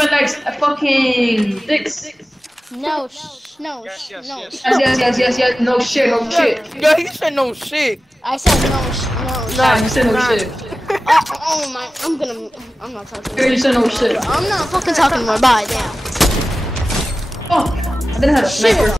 comment likes a fucking dicks. No, sh- no, sh- yes, no. yes. sh- Yes, yes, yes, yes, yes. No shit, no shit. Yo, he said no shit. I said no, sh- no. sh- Nah, you said no Nah. shit. Oh, oh my, I'm gonna, I'm not talking. Girl, you said no shit. I'm not fucking talking more. Bye, damn. Oh, I didn't have a sniper.